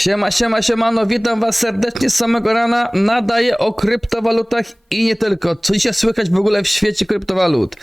Siema, siema, siemano, witam was serdecznie z samego rana. Nadaję o kryptowalutach i nie tylko. Co dzisiaj słychać w ogóle w świecie kryptowalut?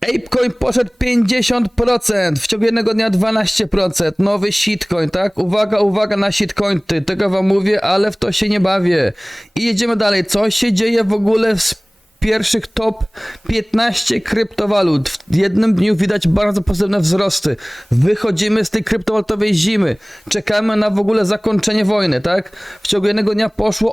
Apecoin poszedł 50%, w ciągu jednego dnia 12%, nowy shitcoin, tak? Uwaga, uwaga na shitcoin, ty, tego wam mówię, ale w to się nie bawię. I jedziemy dalej, co się dzieje w ogóle z pierwszych top 15 kryptowalut? W jednym dniu widać bardzo pozytywne wzrosty. Wychodzimy z tej kryptowalutowej zimy, czekamy na w ogóle zakończenie wojny, tak? W ciągu jednego dnia poszło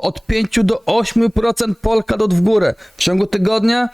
od 5 do 8% Polkadot w górę. W ciągu tygodnia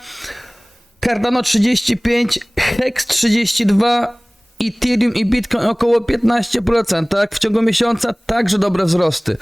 Cardano 35, Hex 32, Ethereum i Bitcoin około 15%, tak? W ciągu miesiąca także dobre wzrosty.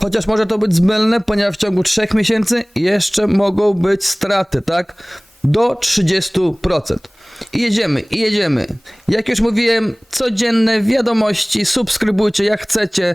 Chociaż może to być zmylne, ponieważ w ciągu 3 miesięcy jeszcze mogą być straty, tak? Do 30%. I jedziemy, i jedziemy. Jak już mówiłem, codzienne wiadomości, subskrybujcie jak chcecie.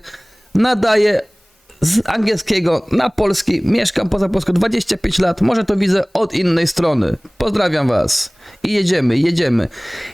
Nadaję z angielskiego na polski. Mieszkam poza Polską 25 lat. Może to widzę od innej strony. Pozdrawiam Was. I jedziemy, jedziemy.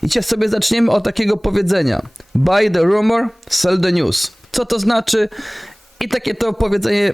I dzisiaj sobie zaczniemy od takiego powiedzenia. Buy the rumor, sell the news. Co to znaczy? I takie to powiedzenie,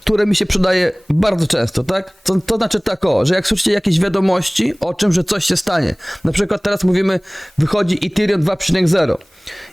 które mi się przydaje bardzo często, tak? To, to znaczy tak o, że jak słyszycie jakieś wiadomości o czym, że coś się stanie. Na przykład teraz mówimy, wychodzi Ethereum 2.0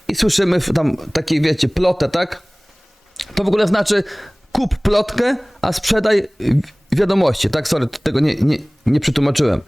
i słyszymy tam takie, wiecie, plotę, tak? To w ogóle znaczy kup plotkę, a sprzedaj wi- wiadomości. Tak, sorry, tego nie, nie, nie przetłumaczyłem.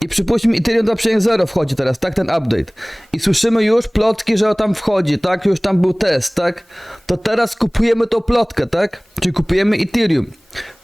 I przypuśćmy, Ethereum 2.0 wchodzi teraz, tak, ten update. I słyszymy już plotki, że tam wchodzi, tak, już tam był test, tak. To teraz kupujemy tą plotkę, tak, czyli kupujemy Ethereum.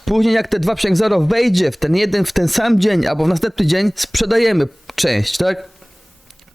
Później jak te 2.0 wejdzie w ten jeden, w ten sam dzień, albo w następny dzień, sprzedajemy część, tak.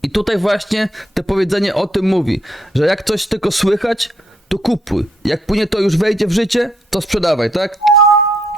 I tutaj właśnie to powiedzenie o tym mówi, że jak coś tylko słychać, to kupuj. Jak później to już wejdzie w życie, to sprzedawaj, tak?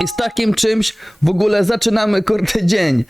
I z takim czymś w ogóle zaczynamy kurde dzień.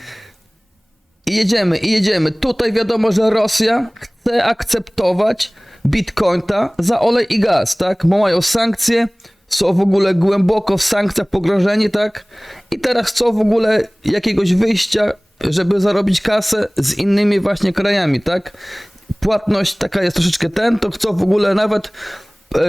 I jedziemy, i jedziemy. Tutaj wiadomo, że Rosja chce akceptować Bitcoina za olej i gaz, tak? Bo mają sankcje, są w ogóle głęboko w sankcjach pogrążeni, tak? I teraz chcą w ogóle jakiegoś wyjścia, żeby zarobić kasę z innymi właśnie krajami, tak? Płatność taka jest troszeczkę ten, to chcą w ogóle nawet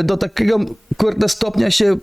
do takiego kurde stopnia się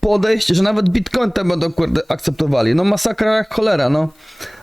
podejść, że nawet Bitcoin tam będą kurde akceptowali. No masakra jak cholera, no.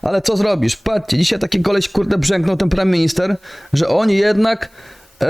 Ale co zrobisz? Patrzcie, dzisiaj taki koleś kurde brzęknął ten prime minister, że oni jednak e,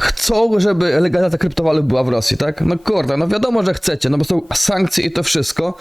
chcą, żeby legalizacja kryptowalut była w Rosji, tak? No kurde, no wiadomo, że chcecie, no bo są sankcje i to wszystko,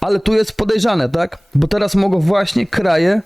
ale tu jest podejrzane, tak? Bo teraz mogą właśnie kraje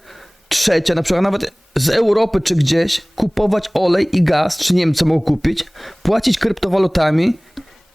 trzecie, na przykład nawet z Europy czy gdzieś, kupować olej i gaz, czy nie wiem co mogą kupić, płacić kryptowalutami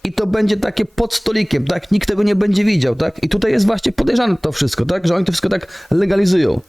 i to będzie takie pod stolikiem, tak? Nikt tego nie będzie widział, tak? I tutaj jest właśnie podejrzane to wszystko, tak? Że oni to wszystko tak legalizują.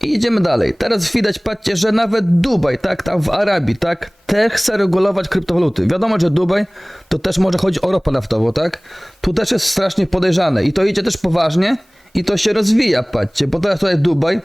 I idziemy dalej. Teraz widać, patrzcie, że nawet Dubaj, tak, tam w Arabii, tak, też chce regulować kryptowaluty. Wiadomo, że Dubaj to też może chodzić o ropę naftową, tak? Tu też jest strasznie podejrzane i to idzie też poważnie i to się rozwija, patrzcie, bo teraz tutaj Dubaj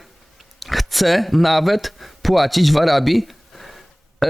chce nawet płacić w Arabii e,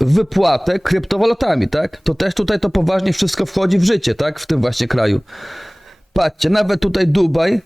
wypłatę kryptowalutami, tak? To też tutaj to poważnie wszystko wchodzi w życie, tak? W tym właśnie kraju. Patrzcie, nawet tutaj Dubaj,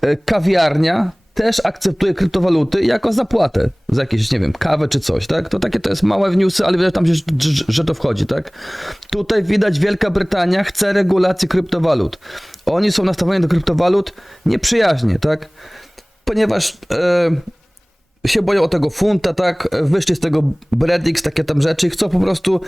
e, kawiarnia też akceptuje kryptowaluty jako zapłatę za jakieś, nie wiem, kawę czy coś, tak? To takie to jest małe newsy, ale widać tam, że, że, że to wchodzi, tak? Tutaj widać Wielka Brytania chce regulacji kryptowalut. Oni są nastawieni do kryptowalut nieprzyjaźnie, tak? Ponieważ e, się boją o tego funta, tak? Wyszli z tego Bredix, takie tam rzeczy i chcą po prostu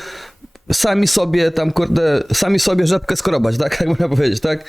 sami sobie tam, kurde, sami sobie rzepkę skrobać, tak? Jak można powiedzieć, tak?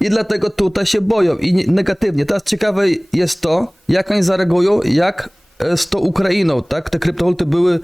I dlatego tutaj się boją i nie- negatywnie. Teraz ciekawe jest to, jak oni zareagują, jak e, z tą Ukrainą, tak? Te kryptowaluty były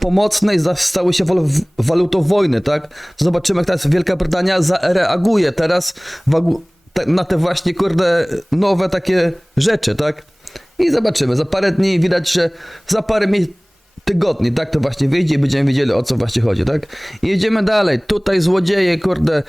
pomocne i stały się walutą wojny, tak? Zobaczymy, jak teraz Wielka Brytania zareaguje teraz na te właśnie, kurde, nowe takie rzeczy, tak? I zobaczymy. Za parę dni widać, że za parę tygodni, tak to właśnie wyjdzie i będziemy wiedzieli o co właśnie chodzi, tak? Jedziemy dalej. Tutaj złodzieje, kurde, e,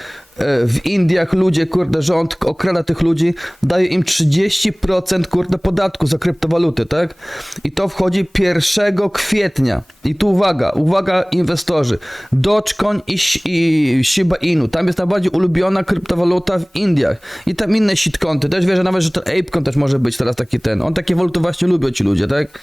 w Indiach ludzie, kurde, rząd okrada tych ludzi, daje im 30% kurde podatku za kryptowaluty, tak? I to wchodzi 1 kwietnia. I tu uwaga, uwaga inwestorzy. Dogecoin i, i Shiba Inu. Tam jest najbardziej ulubiona kryptowaluta w Indiach. I tam inne shitcoiny. Też wierzę nawet, że ten Apecoin też może być teraz taki ten. On takie waluty właśnie lubią ci ludzie, tak?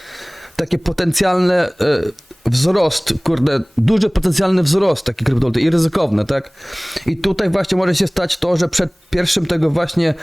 Takie potencjalne e, wzrost, kurde, duży potencjalny wzrost taki kryptowaluty i ryzykowne, tak? I tutaj właśnie może się stać to, że przed pierwszym tego właśnie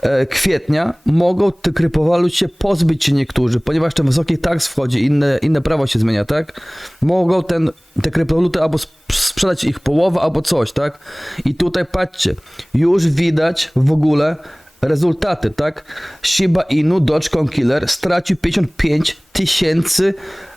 e, kwietnia mogą tych kryptowalut się pozbyć się niektórzy, ponieważ ten wysoki tax wchodzi, inne, inne prawo się zmienia, tak? Mogą ten, te kryptowaluty albo sp- sprzedać ich połowę, albo coś, tak? I tutaj patrzcie, już widać w ogóle rezultaty, tak? Shiba Inu, Dogecoin Killer stracił 55 tysięcy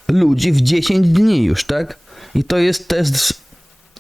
ludzi w 10 dni już, tak? I to jest test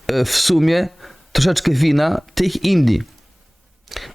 e, w sumie troszeczkę wina tych Indii.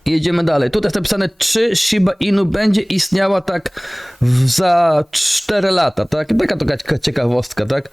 Jedziemy dalej. Tutaj jest napisane, czy Shiba Inu będzie istniała tak w, za 4 lata, tak? Taka to ciekawostka, tak?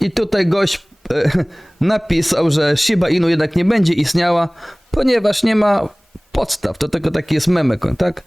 I tutaj gość e, napisał, że Shiba Inu jednak nie będzie istniała, ponieważ nie ma podstaw. To tylko taki jest memecoin, tak?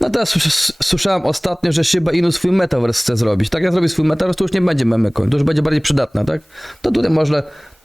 No teraz słys- słyszałem ostatnio, że Shiba Inu swój metaverse chce zrobić. Tak jak zrobi swój metaverse, to już nie będzie memecoin, to już będzie bardziej przydatna, tak? To tutaj może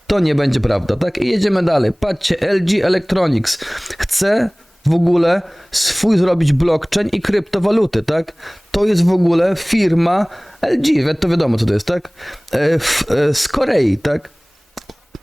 to nie będzie prawda, tak? I jedziemy dalej. Patrzcie, LG Electronics chce w ogóle swój zrobić blockchain i kryptowaluty, tak? To jest w ogóle firma LG, to wiadomo co to jest, tak? E, e, z Korei, tak?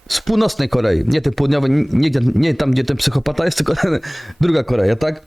Z północnej Korei, nie tej południowej, nie, nie, tam, gdzie ten psychopata jest, tylko druga Korea, tak?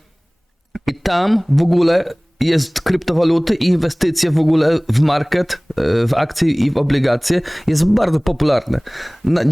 I tam w ogóle jest kryptowaluty i inwestycje w ogóle w market, e, w akcje i w obligacje jest bardzo popularne.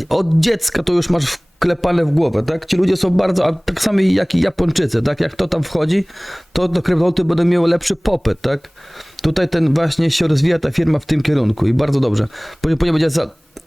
Od dziecka to już masz wklepane w głowę, tak? Ci ludzie są bardzo, a tak samo jak i Japończycy, tak? Jak to tam wchodzi, to do kryptowaluty będą miały lepszy popyt, tak? Tutaj ten właśnie się rozwija ta firma w tym kierunku i bardzo dobrze. Później, będzie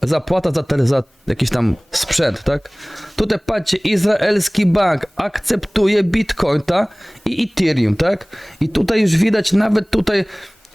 zapłata za, te, za jakiś tam sprzęt, tak? Tutaj patrzcie, izraelski bank akceptuje Bitcoina i Ethereum, tak? I tutaj już widać nawet tutaj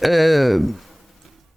e,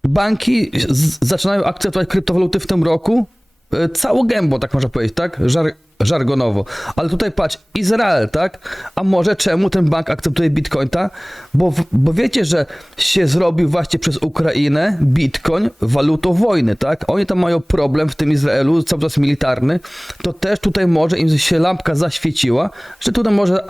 banki z, zaczynają akceptować kryptowaluty w tym roku e, całą gębą, tak można powiedzieć, tak? Żar, żargonowo. Ale tutaj patrz, Izrael, tak? A może czemu ten bank akceptuje Bitcoina? Bo, bo wiecie, że się zrobił właśnie przez Ukrainę Bitcoin walutą wojny, tak? Oni tam mają problem w tym Izraelu, cały czas militarny, to też tutaj może im się lampka zaświeciła, że tutaj może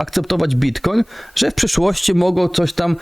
akceptować Bitcoin, że w przyszłości mogą coś tam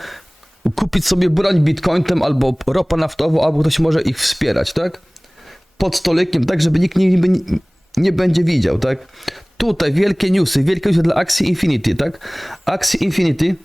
kupić sobie broń bitcoinem albo ropa naftową, albo ktoś może ich wspierać, tak? Pod stolikiem, tak, żeby nikt nie, nie, będzie widział, tak? Tutaj wielkie newsy, wielkie newsy dla akcji Infinity, tak? Akcji Infinity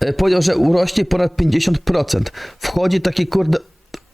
e, powiedział, że urośnie ponad 50%. Wchodzi taki kurde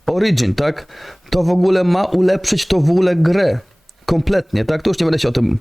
Origin, tak? To w ogóle ma ulepszyć to w ogóle grę. Kompletnie, tak? Tu już nie będę się o tym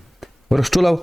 rozczulał.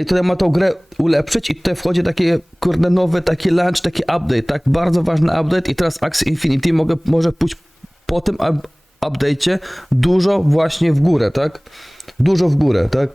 I tutaj ma tą grę ulepszyć i tutaj wchodzi taki kurde nowy taki launch, taki update, tak? Bardzo ważny update i teraz Axie Infinity mogę, może pójść po tym update'cie dużo właśnie w górę, tak? Dużo w górę, tak?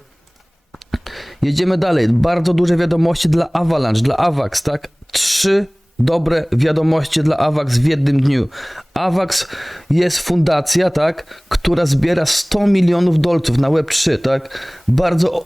Jedziemy dalej. Bardzo duże wiadomości dla Avalanche, dla Avax, tak? Trzy dobre wiadomości dla Avax w jednym dniu. Avax jest fundacja, tak? Która zbiera 100 milionów dolców na Web3, tak? Bardzo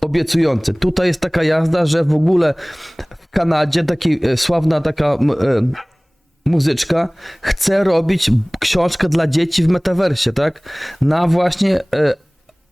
obiecujące. Tutaj jest taka jazda, że w ogóle w Kanadzie taki e, sławna taka e, muzyczka chce robić książkę dla dzieci w metaversie, tak? Na właśnie e,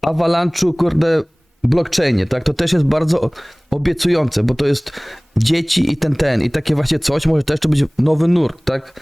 Avalanche'u, kurde, blockchainie, tak? To też jest bardzo obiecujące, bo to jest dzieci i ten, ten, i takie właśnie coś, może też to być nowy nurt, tak?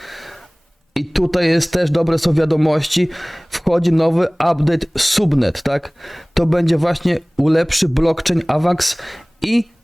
I tutaj jest też dobre są wiadomości. Wchodzi nowy update Subnet, tak? To będzie właśnie ulepszy blockchain Avax i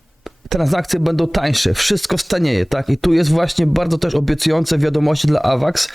transakcje będą tańsze, wszystko stanieje, tak? I tu jest właśnie bardzo też obiecujące wiadomości dla Avax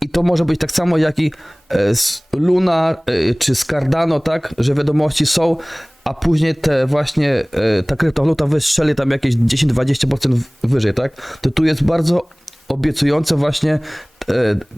i to może być tak samo jak i e, z Luna e, czy z Cardano, tak? Że wiadomości są, a później te właśnie e, ta kryptowaluta wystrzeli tam jakieś 10-20% w- wyżej, tak? To tu jest bardzo obiecujące właśnie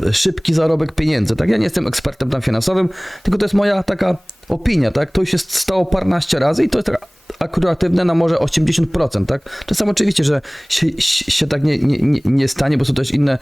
e, szybki zarobek pieniędzy, tak? Ja nie jestem ekspertem tam finansowym, tylko to jest moja taka opinia, tak? To już się stało parnaście razy i to jest tak akuratywne na może 80%, tak? Czasem oczywiście, że się, się tak nie, nie- nie stanie, bo są też inne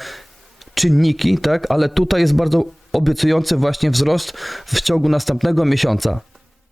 czynniki, tak? Ale tutaj jest bardzo obiecujący właśnie wzrost w ciągu następnego miesiąca.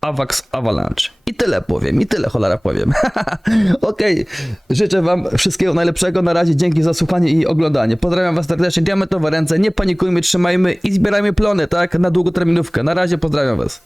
Avax Avalanche. I tyle powiem, i tyle cholera powiem. Okej, życzę wam wszystkiego najlepszego. Na razie dzięki za słuchanie i oglądanie. Pozdrawiam was serdecznie, diamentowe ręce, nie panikujmy, trzymajmy i zbierajmy plony, tak? Na długoterminówkę. Na razie pozdrawiam was.